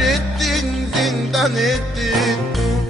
ettin zindan ettin.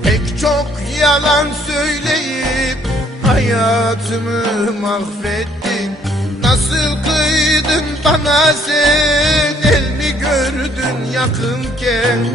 Pek çok yalan söyleyip hayatımı mahvettin. Nasıl kıydın bana sen? El mi gördün yakınken?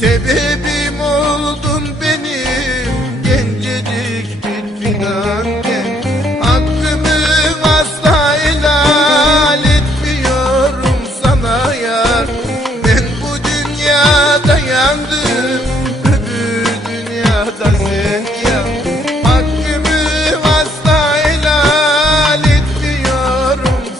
Sebebim oldun benim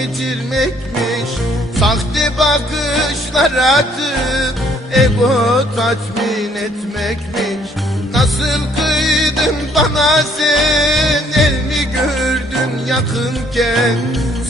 geçirmekmiş. Sahte bakışlar atıp Ego tatmin etmekmiş. Nasıl kıydın bana sen El mi gördün yakınken.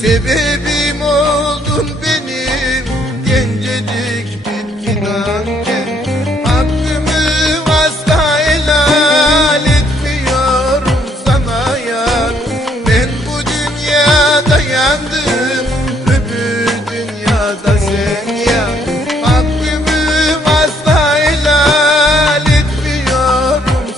Sebebim oldun benim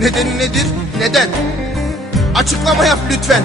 Neden nedir? Neden? Açıklama yap lütfen.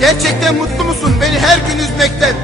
Gerçekten mutlu musun beni her gün üzmekten?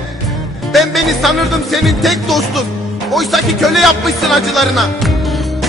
Ben beni sanırdım senin tek dostun. Oysa ki köle yapmışsın acılarına.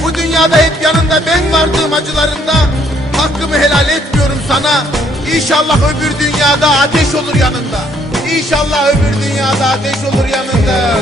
Bu dünyada hep yanında ben vardığım acılarında hakkımı helal etmiyorum sana. İnşallah öbür dünyada ateş olur yanında. İnşallah öbür dünyada ateş olur yanında.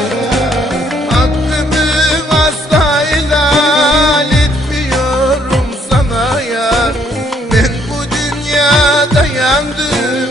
Efendim